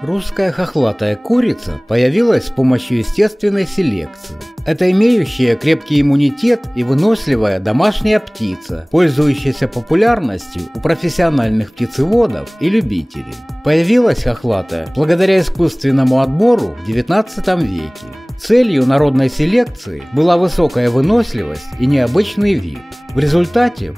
Русская хохлатая курица появилась с помощью естественной селекции. Это имеющая крепкий иммунитет и выносливая домашняя птица, пользующаяся популярностью у профессиональных птицеводов и любителей. Появилась хохлатая благодаря искусственному отбору в XIX веке. Целью народной селекции была высокая выносливость и необычный вид. В результате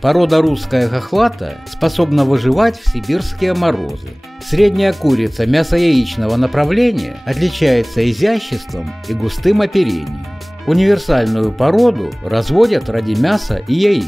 порода русская хохлата способна выживать в сибирские морозы. Средняя курица мясо-яичного направления отличается изяществом и густым оперением. Универсальную породу разводят ради мяса и яиц.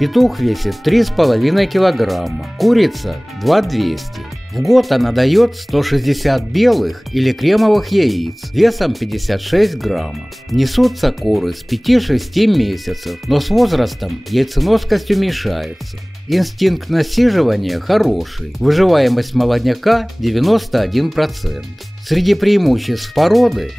Петух весит 3,5 кг, курица 2200 в год она дает 160 белых или кремовых яиц весом 56 граммов. Несутся куры с 5-6 месяцев, но с возрастом яйценоскость уменьшается. Инстинкт насиживания хороший, выживаемость молодняка 91%. Среди преимуществ породы –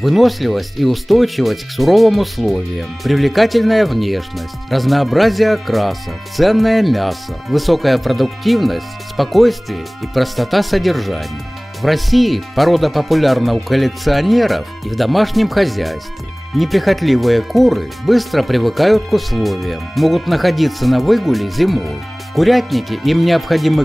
выносливость и устойчивость к суровым условиям, привлекательная внешность, разнообразие окрасов, ценное мясо, высокая продуктивность, спокойствие и простота содержания. В России порода популярна у коллекционеров и в домашнем хозяйстве. Неприхотливые куры быстро привыкают к условиям, могут находиться на выгуле зимой. Курятнике им необходимы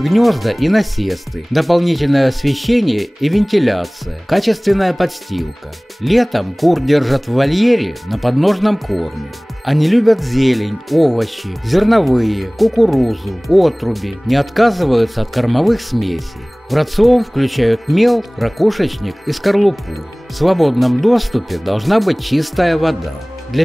гнезда и насесты, дополнительное освещение и вентиляция, качественная подстилка. Летом кур держат в вольере на подножном корме. Они любят зелень, овощи, зерновые, кукурузу, отруби, не отказываются от кормовых смесей. В рацион включают мел, ракушечник и скорлупу. В свободном доступе должна быть чистая вода. Для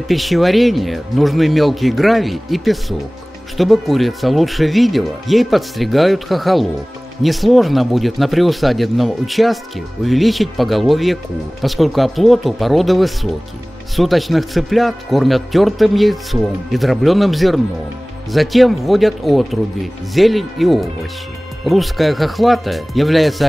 пищеварения нужны мелкий гравий и песок. Чтобы курица лучше видела, ей подстригают хохолок. Несложно будет на приусадебном участке увеличить поголовье кур, поскольку оплот у породы высокий. Суточных цыплят кормят тертым яйцом и дробленым зерном. Затем вводят отруби, зелень и овощи. Русская хохлатая является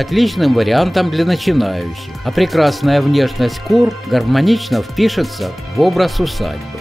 отличным вариантом для начинающих, а прекрасная внешность кур гармонично впишется в образ усадьбы.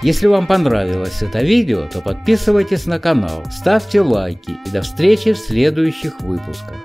Если вам понравилось это видео, то подписывайтесь на канал, ставьте лайки и до встречи в следующих выпусках.